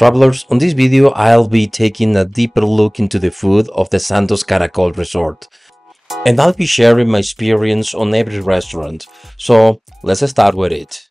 Travelers, on this video I'll be taking a deeper look into the food of the Sandos Caracol Resort. And I'll be sharing my experience on every restaurant. So let's start with it.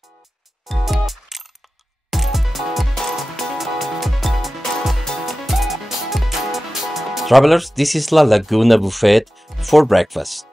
Travelers, this is La Laguna Buffet for breakfast.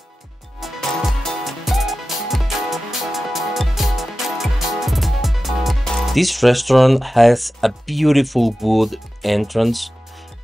This restaurant has a beautiful wood entrance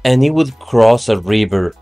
and it would cross a river.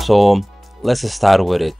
So let's start with it.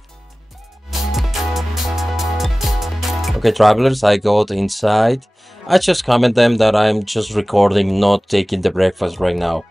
Okay, travelers, I got inside. I just comment them that I'm just recording, not taking the breakfast right now.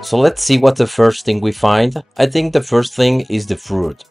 So let's see what the first thing we find. I think the first thing is the fruit,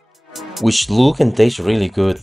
which look and taste really good.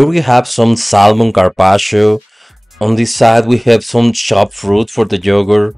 Here we have some salmon carpaccio. On this side we have some chopped fruit for the yogurt.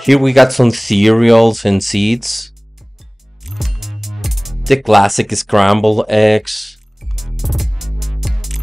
Here we got some cereals and seeds. The classic scrambled eggs.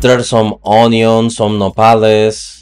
There are some onions, some nopales.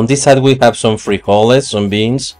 On this side we have some frijoles, some beans,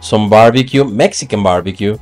some barbecue, Mexican barbecue.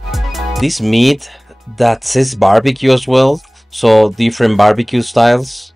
This meat that says barbecue as well, so different barbecue styles.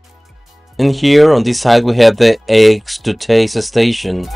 And here on this side we have the eggs to taste station.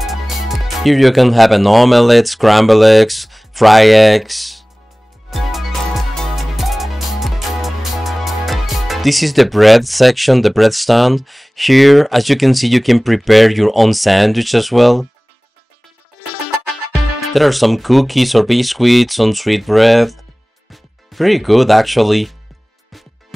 Here you can have an omelette, scrambled eggs, fried eggs, This is the bread section, the bread stand. Here, as you can see, you can prepare your own sandwich as well. There are some cookies or biscuits, some sweet bread. Pretty good, actually.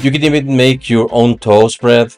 You can even make your own toast bread.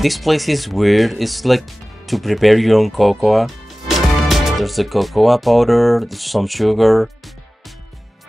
This place is weird. It's like to prepare your own cocoa. There's the cocoa powder, some sugar,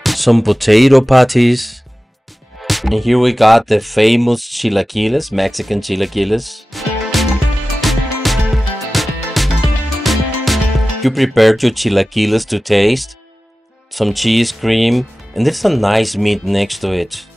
some potato patties. And here we got the famous chilaquiles, Mexican chilaquiles. You prepared your chilaquiles to taste, some cheese cream, and there's a nice meat next to it.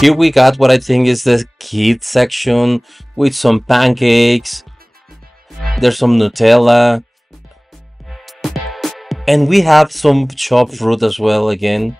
Here we got what I think is the kid section with some pancakes. There's some Nutella. And we have some chopped fruit as well again.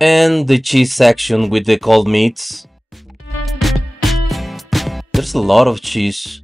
And the cheese section with the cold meats. There's a lot of cheese.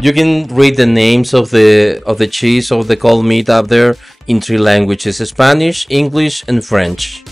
You can read the names of the of the cheese of the cold meat up there in three languages: Spanish, English, and French.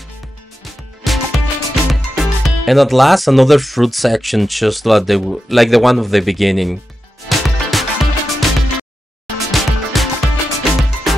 And at last, another fruit section just like the, like the one of the beginning.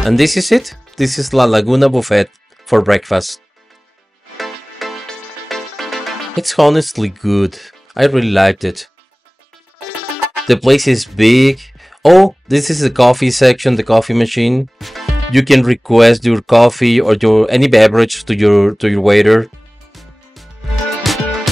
And this is it. This is La Laguna Buffet for breakfast. It's honestly good. I really liked it. The place is big. Oh, this is the coffee section, the coffee machine. You can request your coffee or your any beverage to your to your waiter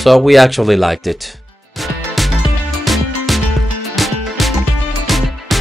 so we actually liked it.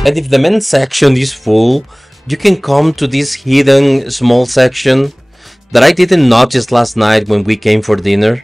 And if the main section is full, you can come to this hidden small section that I didn't notice last night when we came for dinner.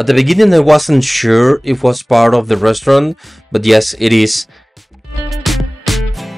At the beginning I wasn't sure it was part of the restaurant, but yes, it is.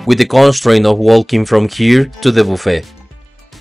With the constraint of walking from here to the buffet.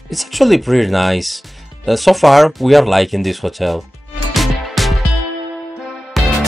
It's actually pretty nice. Uh, so far, we are liking this hotel.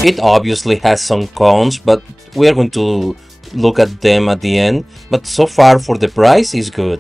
It obviously has some cons, but we are going to look at them at the end. But so far, for the price, is good.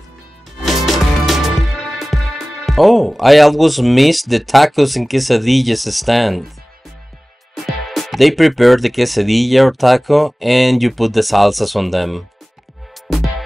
Oh, I almost missed the tacos and quesadillas stand. They prepare the quesadilla or taco and you put the salsas on them.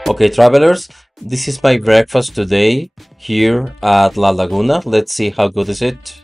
Okay, travelers, This is my breakfast today here at La Laguna. Let's see how good is it.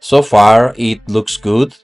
So far, it looks good.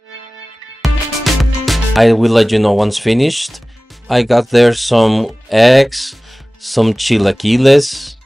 I will let you know once finished. I got there some eggs, some chilaquiles,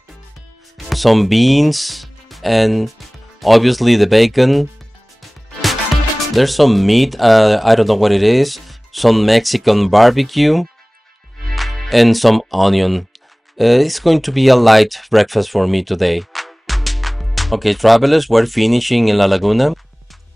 some beans, and obviously the bacon. There's some meat, uh, I don't know what it is, some Mexican barbecue, and some onion. Uh, it's going to be a light breakfast for me today. Okay, travelers, we're finishing in La Laguna.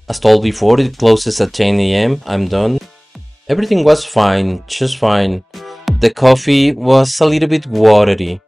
As told before, it closes at 10 a.m. I'm done. Everything was fine, just fine. The coffee was a little bit watery.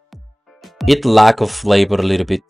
It lacked of flavor a little bit.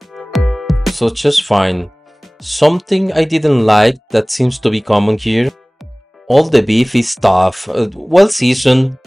So just fine. Something I didn't like that seems to be common here. All the beef is tough, uh, well seasoned.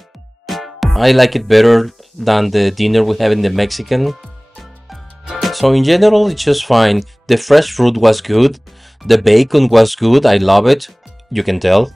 I like it better than the dinner we have in the Mexican. So in general, it's just fine. The fresh fruit was good. The bacon was good. I love it. You can tell.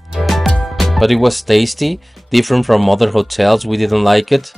But it was tasty, different from other hotels. We didn't like it.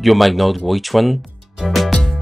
You might know which one.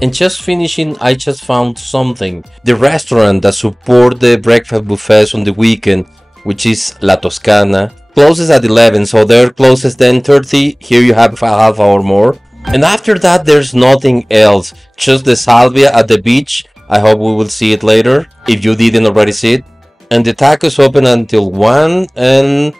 And just finishing, I just found something. The restaurant that support the breakfast buffets on the weekend, which is La Toscana, closes at 11, so they're closes 10.30. Here you have a half hour more. And after that, there's nothing else. Just the salvia at the beach. I hope we will see it later, if you didn't already see it. And the tacos open until 1, and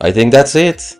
I think that's it.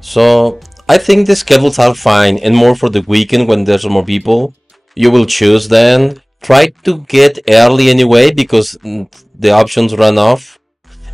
So, I think the schedules are fine, and more for the weekend when there's more people. You will choose then. Try to get early anyway, because mm, the options run off.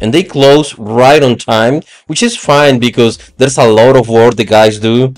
And they close right on time, which is fine because there's a lot of work the guys do.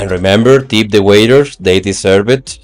And remember, tip the waiters, they deserve it.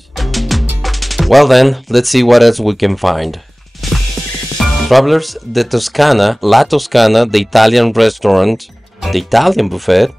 Well then, let's see what else we can find. Travelers, the Toscana, La Toscana, the Italian restaurant, the Italian buffet,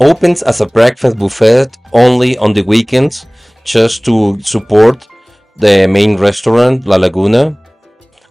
opens as a breakfast buffet only on the weekends just to support the main restaurant, La Laguna.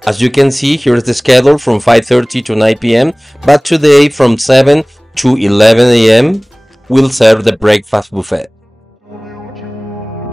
As you can see, here's the schedule from 5.30 to 9 p.m. But today from 7 to 11 a.m. we'll serve the breakfast buffet.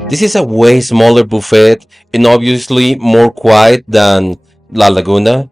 This is a way smaller buffet and obviously more quiet than La Laguna.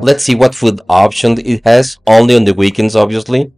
Let's see what food option it has, only on the weekends obviously.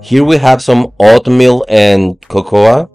Here we have some oatmeal and cocoa.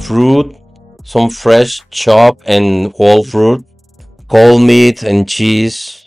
Fruit, some fresh chopped and whole fruit, cold meat and cheese.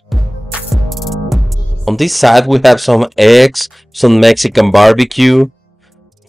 On this side we have some eggs, some Mexican barbecue.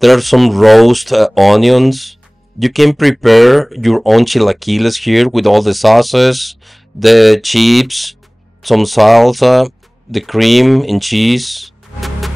There are some roast uh, onions. You can prepare your own chilaquiles here with all the sauces, the chips, some salsa, the cream and cheese.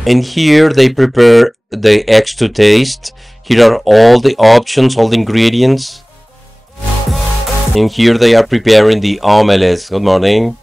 And here they prepare the eggs to taste. Here are all the options, all the ingredients. And here they are preparing the omelets. Good morning.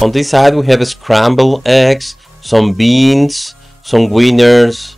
On this side we have scrambled eggs, some beans, some wieners.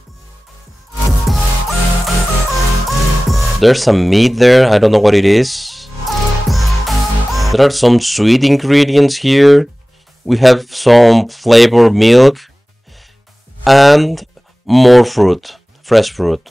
There's some meat there, I don't know what it is. There are some sweet ingredients here. We have some flavored milk and more fruit, fresh fruit.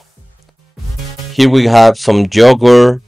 Here we have some yogurt,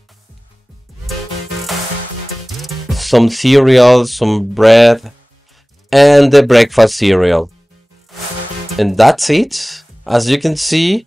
some cereal, some bread, and the breakfast cereal. And that's it. As you can see,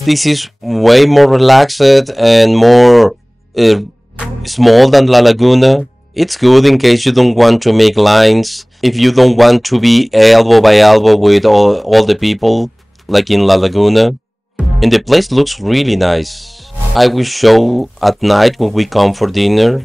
this is way more relaxed and more uh, small than La Laguna. It's good in case you don't want to make lines, if you don't want to be elbow by elbow with all, all the people, like in La Laguna. And the place looks really nice. I will show at night when we come for dinner.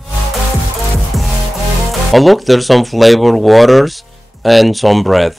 Oh look, there's some flavored waters and some bread.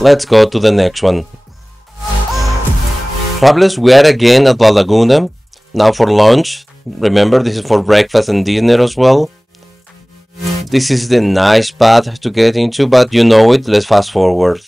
Let's go to the next one. Travelers, we are again at La Laguna. Now for lunch. Remember, this is for breakfast and dinner as well. This is the nice path to get into, but you know it. Let's fast forward.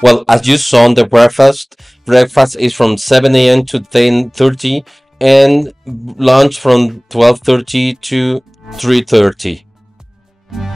Well, as you saw on the breakfast, breakfast is from 7 a.m. to 10:30 and lunch from 12:30 to 3:30.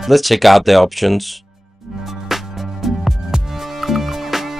Let's check out the options.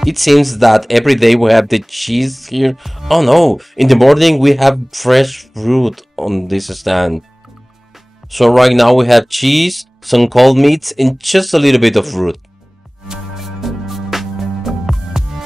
It seems that every day we have the cheese here. Oh no, in the morning we have fresh fruit on this stand. So right now we have cheese, some cold meats, and just a little bit of fruit.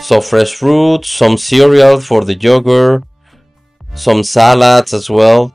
So fresh fruit, some cereal for the yogurt, some salads as well.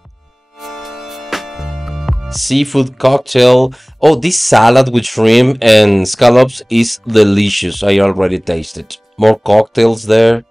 Seafood cocktail. Oh, this salad with shrimp and scallops is delicious. I already tasted. More cocktails there.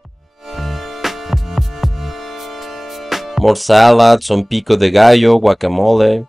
More salad, some pico de gallo, guacamole.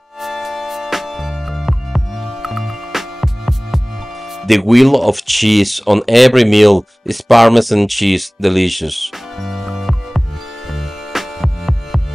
The wheel of cheese on every meal is parmesan cheese, delicious.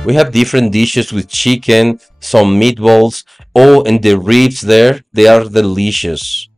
We have different dishes with chicken, some meatballs. Oh, and the ribs there, they are delicious.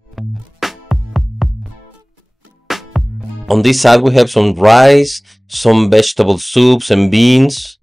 On this side we have some rice, some vegetable soups and beans.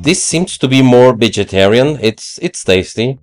This seems to be more vegetarian. It's it's tasty.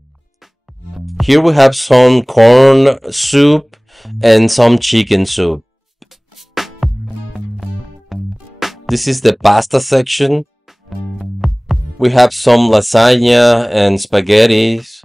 Here we have some corn soup and some chicken soup. This is the pasta section. We have some lasagna and spaghettis.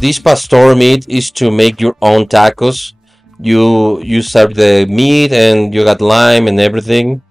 This pastor meat is to make your own tacos. You you serve the meat and you got lime and everything.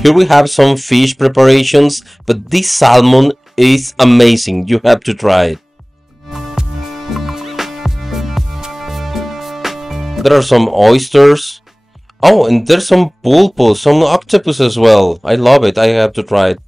Here we have some fish preparations, but this salmon is amazing. You have to try it. There are some oysters. Oh, and there's some pulpo, some octopus as well. I love it. I have to try it.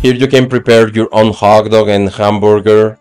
Here you can prepare your own hot dog and hamburger.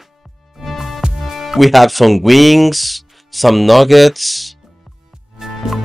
We have some wings, some nuggets,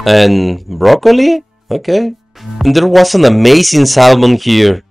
and broccoli. Okay. And there was an amazing salmon here.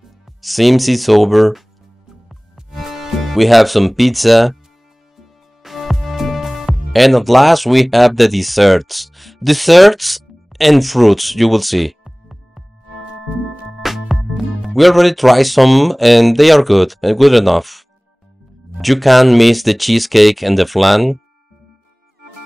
Seems it's over. We have some pizza. And at last we have the desserts. Desserts and fruits, you will see. We already tried some and they are good, good enough. You can't miss the cheesecake and the flan.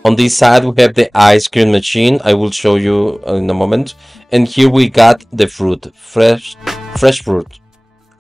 On this side we have the ice cream machine, I will show you in a moment. And here we got the fruit, fresh, fresh fruit.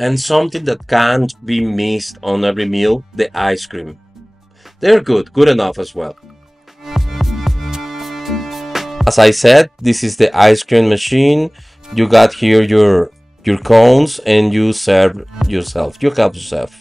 And something that can't be missed on every meal, the ice cream. They're good, good enough as well. As I said, this is the ice cream machine. You got here your your cones and you serve yourself. You help yourself.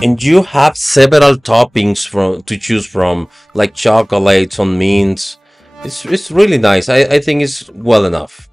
And you have several toppings from to choose from, like chocolates on mints. It's, it's really nice. I, I think it's well enough.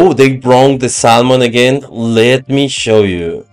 Oh, they brought the salmon again. Let me show you.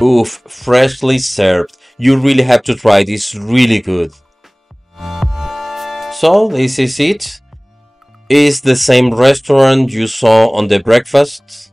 Oof, freshly served. You really have to try this, really good. So, this is it. It's the same restaurant you saw on the breakfast.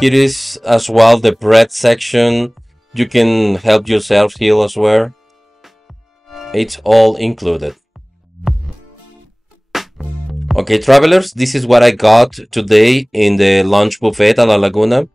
Here is as well the bread section. You can help yourself here as well. It's all included. Okay, travelers, this is what I got today in the lunch buffet at La Laguna.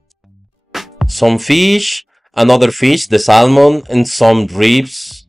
Some fish, another fish, the salmon, and some ribs.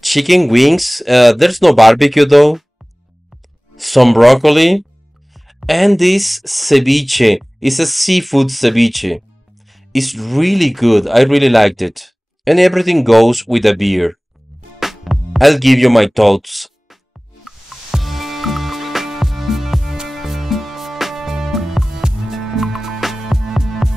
Chicken wings. Uh, there's no barbecue though. Some broccoli. And this ceviche. It's a seafood ceviche. It's really good. I really liked it. And everything goes with a beer. I'll give you my thoughts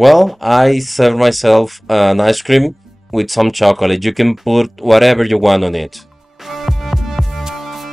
Well, I serve myself an ice cream with some chocolate. You can put whatever you want on it.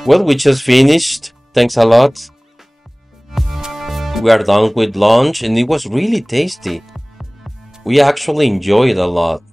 Well, we just finished. Thanks a lot. We are done with lunch and it was really tasty. We actually enjoyed it a lot.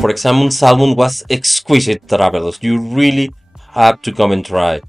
For example, salmon was exquisite, travelers. You really have to come and try.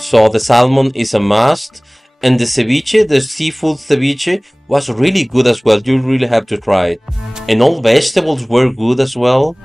So the salmon is a must And the ceviche, the seafood ceviche, was really good as well. You really have to try it. And all vegetables were good as well.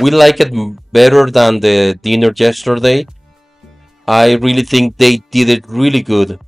We like it better than the dinner yesterday. I really think they did it really good.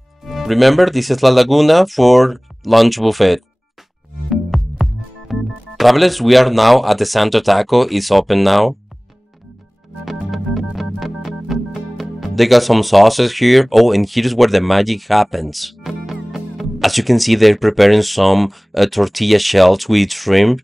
Remember, this is La Laguna for lunch buffet. Travelers, we are now at the Santo Taco. It's open now. They got some sauces here. Oh, and here's where the magic happens. As you can see, they're preparing some uh, tortilla shells with shrimp.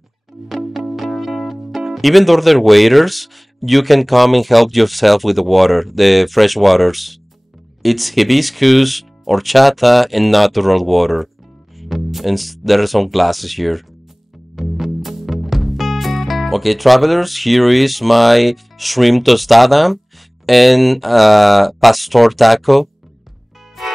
Even though they're waiters, you can come and help yourself with the water, the fresh waters. It's hibiscus, horchata, and natural water. And there are some glasses here. Okay, travelers, here is my shrimp tostada and uh, pastor taco.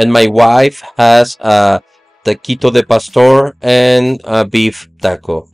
And my wife has a taquito de pastor and a beef taco.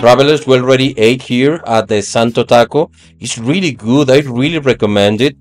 Travelers, we already ate here at the Santo Taco. It's really good. I really recommend it.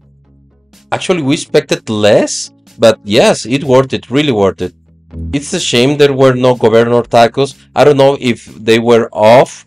Actually, we expected less, but yes, it worth it. Really worth it. It's a shame there were no Governor tacos. I don't know if they were off,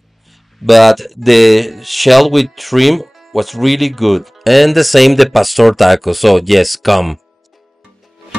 but the shell with trim was really good. And the same the Pastor taco. So yes, come.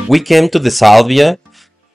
We came to the Salvia,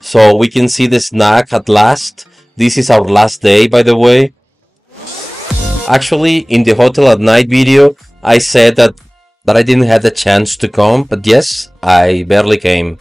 so we can see the snack at last. This is our last day, by the way. Actually, in the hotel at night video, I said that that I didn't have the chance to come, but yes, I barely came.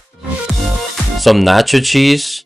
Some nacho cheese,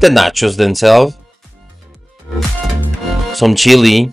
the nachos themselves, some chili,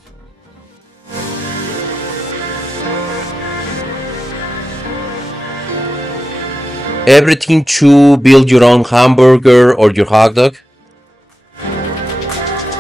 everything to build your own hamburger or your hot dog.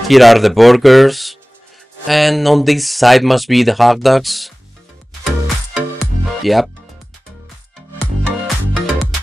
Here are the burgers. And on this side must be the hot dogs. Yep.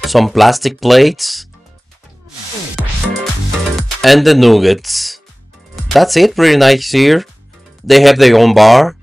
Some plastic plates. And the nuggets. That's it, really nice here. They have their own bar.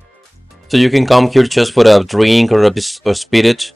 So you can come here just for a drink or a, a spirit.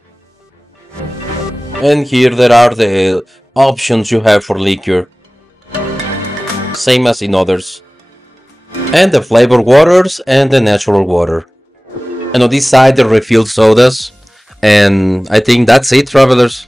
And here there are the options you have for liquor. Same as in others and the flavored waters and the natural water. And on this side, the refilled sodas. And I think that's it, travelers.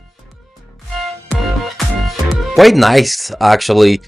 Quite nice, actually.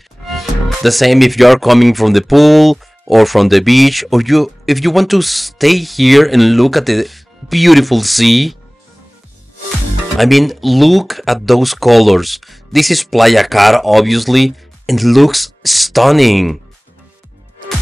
The same if you're coming from the pool or from the beach, or you if you want to stay here and look at the beautiful sea. I mean, look at those colors. This is Playacar, obviously, and looks stunning.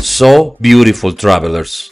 So beautiful, travelers.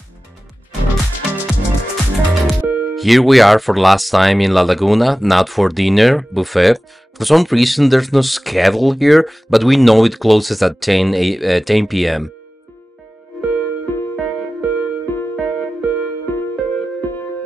Here we are for last time in La Laguna, not for dinner, buffet. For some reason there's no schedule here, but we know it closes at 10, uh, 10 p.m.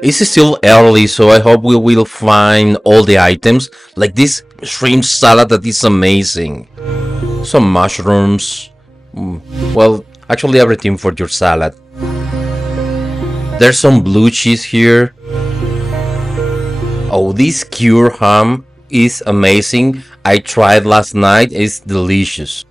It's still early, so I hope we will find all the items, like this shrimp salad that is amazing. Some mushrooms. Mm, well, Actually everything for your salad. There's some blue cheese here. Oh, this cure ham is amazing. I tried last night. It's delicious.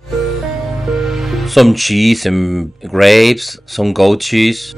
Some cheese and grapes, some goat cheese.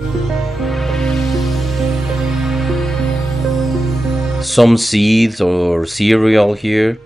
Some seeds or cereal here.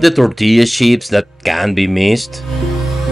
The tortilla chips that can be missed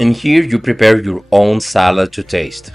and here you prepare your own salad to taste.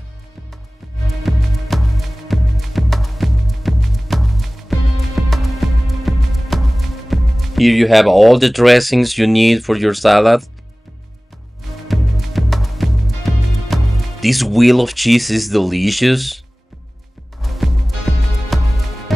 Here you have all the dressings you need for your salad. This wheel of cheese is delicious.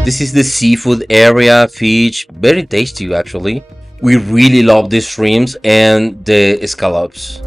This is the seafood area, fish, very tasty actually. We really love the shrimps and the scallops.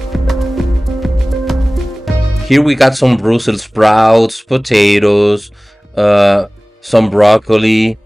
Here we got some Brussels sprouts, potatoes, uh, some broccoli.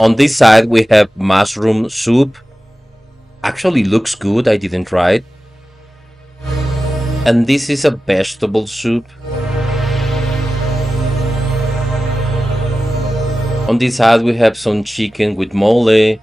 On this side, we have mushroom soup. Actually looks good, I didn't try it. And this is a vegetable soup. On this side, we have some chicken with mole,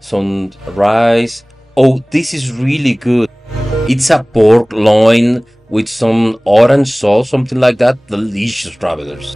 some rice. Oh, this is really good. It's a pork loin with some orange sauce, something like that. Delicious, travelers.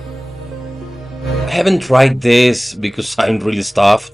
I haven't tried this because I'm really stuffed.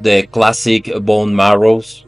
The classic bone marrows.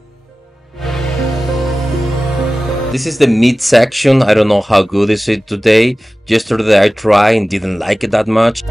This is the meat section. I don't know how good is it today. Yesterday I tried and didn't like it that much.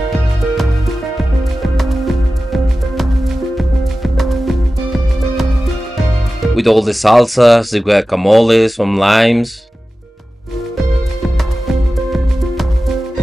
With all the salsas, the guacamole, some limes.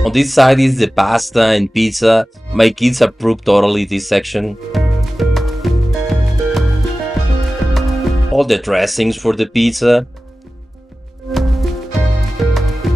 On this side is the pasta and pizza. My kids approved totally this section. All the dressings for the pizza.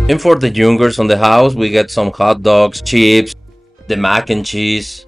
And for the youngers on the house, we get some hot dogs, chips, the mac and cheese.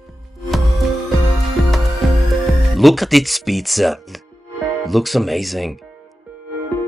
Look at this pizza. Looks amazing.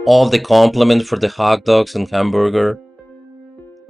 All the compliments for the hot dogs and hamburger.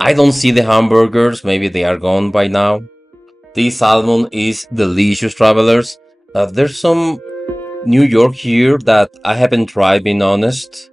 I don't see the hamburgers, maybe they are gone by now. This salmon is delicious, travelers. Uh, there's some New York here that I haven't tried, being honest.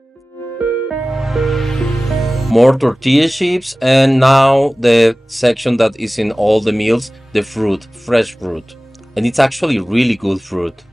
More tortilla chips, and now the section that is in all the meals, the fruit, fresh fruit. And it's actually really good fruit.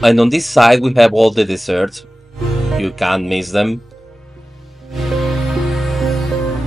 And on this side we have all the desserts. You can't miss them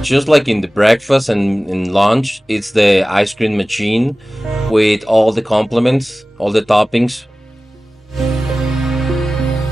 just like in the breakfast and in lunch, it's the ice cream machine with all the compliments, all the toppings,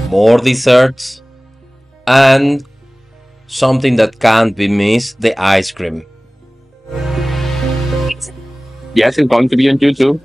more desserts, and something that can't be missed, the ice cream. Yes, it's going to be on YouTube.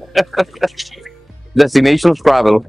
Destination travel.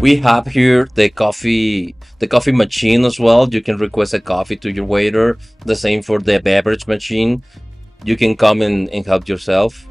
We have here the coffee the coffee machine as well. You can request a coffee to your waiter. The same for the beverage machine. You can come in and help yourself.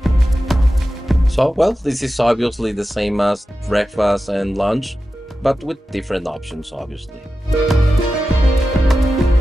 So, well, this is obviously the same as breakfast and lunch, but with different options, obviously.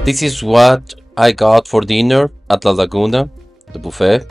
This is what I got for dinner at La Laguna, the buffet.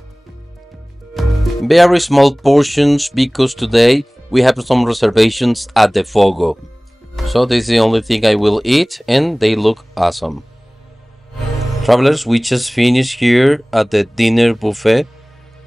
Very small portions because today we have some reservations at the Fogo. So this is the only thing I will eat and they look awesome. Travelers, we just finished here at the dinner buffet.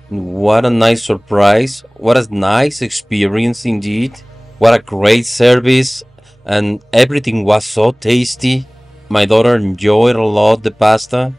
What a nice surprise. What a nice experience indeed. What a great service and everything was so tasty. My daughter enjoyed a lot the pasta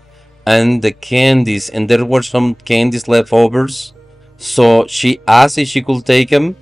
and the candies and there were some candies leftovers. So she asked if she could take them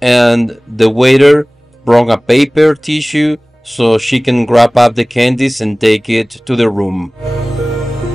and the waiter brought a paper tissue so she can grab up the candies and take it to the room.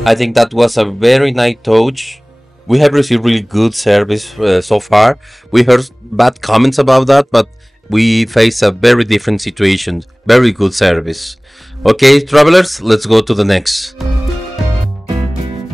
I think that was a very nice touch. We have received really good service uh, so far. We heard bad comments about that, but we face a very different situation. Very good service. Okay, travelers, let's go to the next.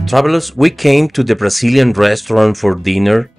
Travelers, we came to the Brazilian restaurant for dinner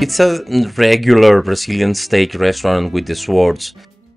it's a regular Brazilian steak restaurant with the swords.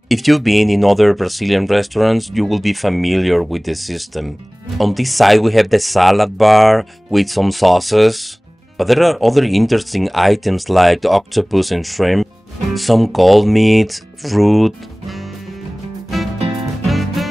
If you've been in other Brazilian restaurants, you will be familiar with the system. On this side we have the salad bar with some sauces, but there are other interesting items like the octopus and shrimp, some cold meat, fruit,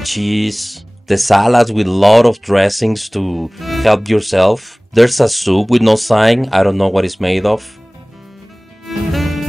cheese, the salads with a lot of dressings to help yourself. There's a soup with no sign, I don't know what it's made of.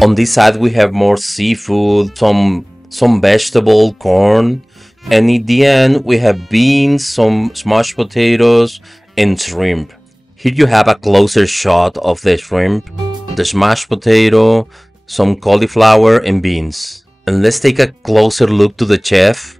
On this side we have more seafood, some some vegetable, corn, and in the end we have beans, some smashed potatoes, and shrimp. Here you have a closer shot of the shrimp, the smashed potato, some cauliflower and beans. And let's take a closer look to the chef.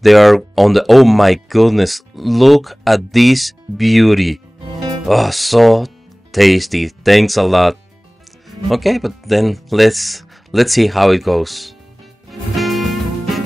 They are on the, oh my goodness, look at this beauty. Oh, so tasty. Thanks a lot. Okay, but then let's let's see how it goes.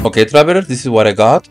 Okay, traveler, this is what I got.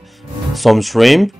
Some shrimp,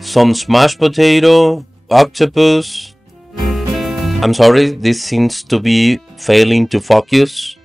some smashed potato, octopus. I'm sorry, this seems to be failing to focus.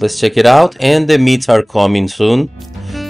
Let's check it out. And the meats are coming soon.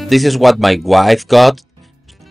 This is what my wife got.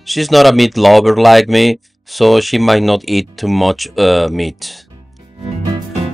She's not a meat lover like me, so she might not eat too much uh, meat.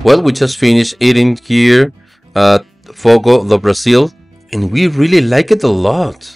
Well, we just finished eating here at Fogo do Brasil, and we really like it a lot.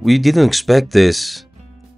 We didn't expect this.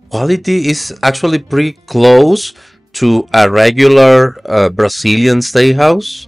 Quality is actually pretty close to a regular uh, Brazilian steakhouse.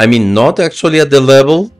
I mean, not actually at the level,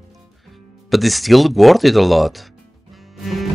but it's still worth it a lot.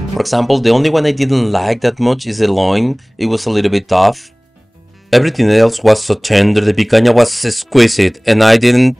For example, the only one I didn't like that much is the loin. It was a little bit tough. Everything else was so tender, the picanha was exquisite, and I didn't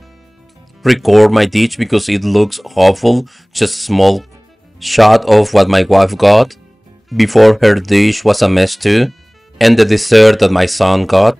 record my dish because it looks awful. Just a small shot of what my wife got before her dish was a mess too, and the dessert that my son got.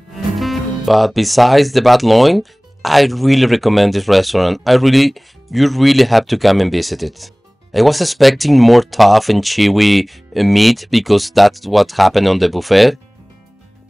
But besides the bad loin, I really recommend this restaurant. I really, you really have to come and visit it. I was expecting more tough and chewy meat because that's what happened on the buffet.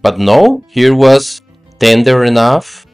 But no, here was tender enough.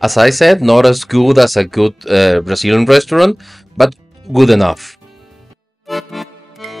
As I said, not as good as a good uh, Brazilian restaurant, but good enough.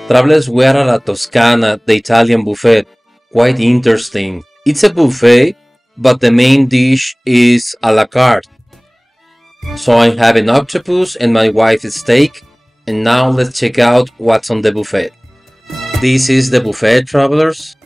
Travelers, we are at La Toscana, the Italian buffet. Quite interesting. It's a buffet, but the main dish is a la carte. So I have an octopus and my wife's steak, and now let's check out what's on the buffet. This is the buffet, travelers.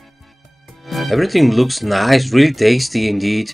Everything looks nice, really tasty indeed.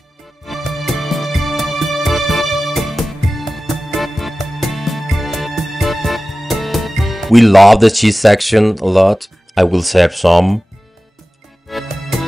We love the cheese section a lot. I will serve some.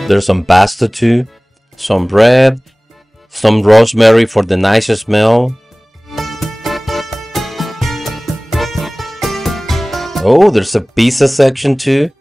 There's some pasta too, some bread, some rosemary for the nicer smell. Oh, there's a pizza section too.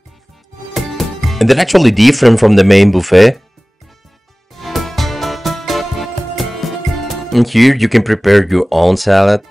And they're actually different from the main buffet. And here you can prepare your own salad.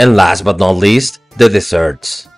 And last but not least, the desserts.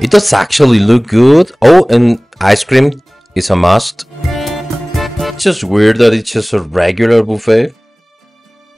It does actually look good. Oh, and ice cream is a must. It's just weird that it's just a regular buffet.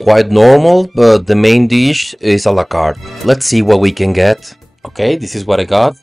Quite normal, but the main dish is a la carte. Let's see what we can get. Okay, this is what I got.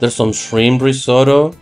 There's some shrimp risotto,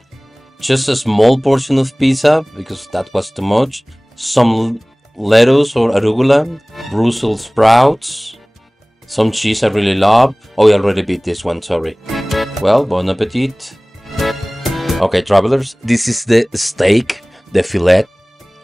just a small portion of pizza because that was too much. Some lettuce or arugula, Brussels sprouts, some cheese I really love. Oh, I already beat this one, sorry. Well, bon appetit. Okay, travelers, this is the steak, the fillet.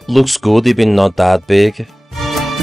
Looks good, even not that big.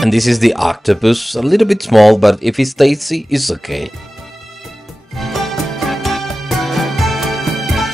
And this is the octopus, a little bit small, but if it's tasty, it's okay.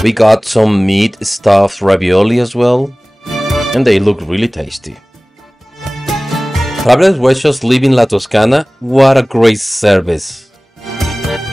We got some meat stuffed ravioli as well, and they look really tasty. Travelers were just leaving La Toscana, what a great service!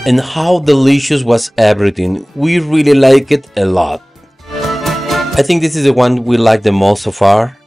And how delicious was everything, we really like it a lot. I think this is the one we like the most so far.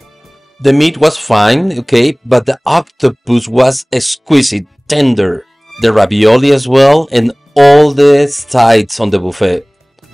The meat was fine, okay, but the octopus was exquisite, tender. The ravioli as well, and all the sides on the buffet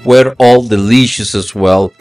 were all delicious as well.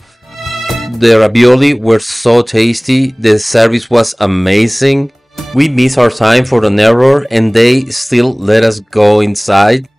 The ravioli were so tasty, the service was amazing. We missed our time for an error and they still let us go inside.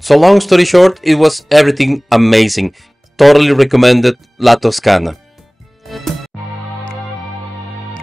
So long story short, it was everything amazing. Totally recommended La Toscana.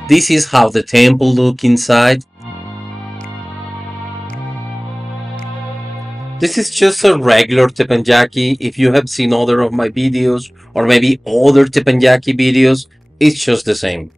This is how the temple look inside. This is just a regular teppanyaki. If you have seen other of my videos or maybe other teppanyaki videos, it's just the same.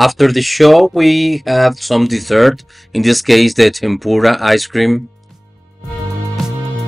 After the show, we have some dessert, in this case, the tempura ice cream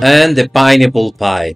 and the pineapple pie.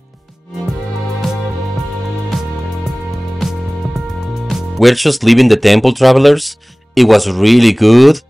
We're just leaving the temple, travelers. It was really good.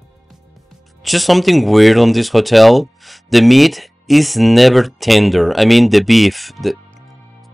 Just something weird on this hotel. The meat is never tender. I mean, the beef, the,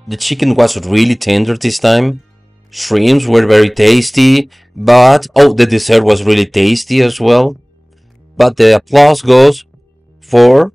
the chicken was really tender this time. Shrimps were very tasty, but oh, the dessert was really tasty as well. But the applause goes for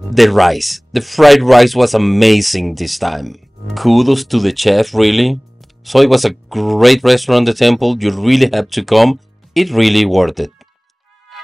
the rice. The fried rice was amazing this time. Kudos to the chef, really. So it was a great restaurant, the temple. You really have to come. It really worth it.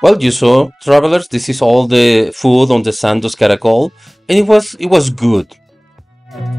Well, you saw, travelers, this is all the food on the Sandos Caracol, and it was it was good.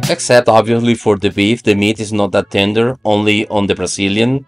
Except obviously for the beef, the meat is not that tender, only on the Brazilian.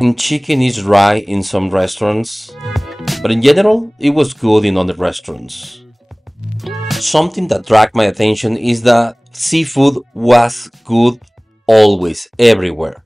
And chicken is dry in some restaurants, but in general, it was good in other restaurants. Something that dragged my attention is that seafood was good always, everywhere.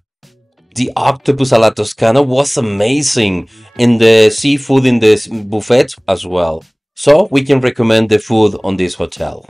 The octopus alla Toscana was amazing, and the seafood in this buffet as well. So we can recommend the food on this hotel.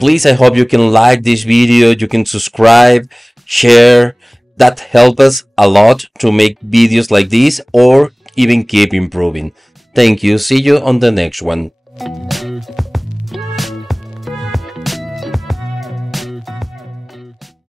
Please, I hope you can like this video, you can subscribe, share. That helps us a lot to make videos like this or even keep improving. Thank you. See you on the next one.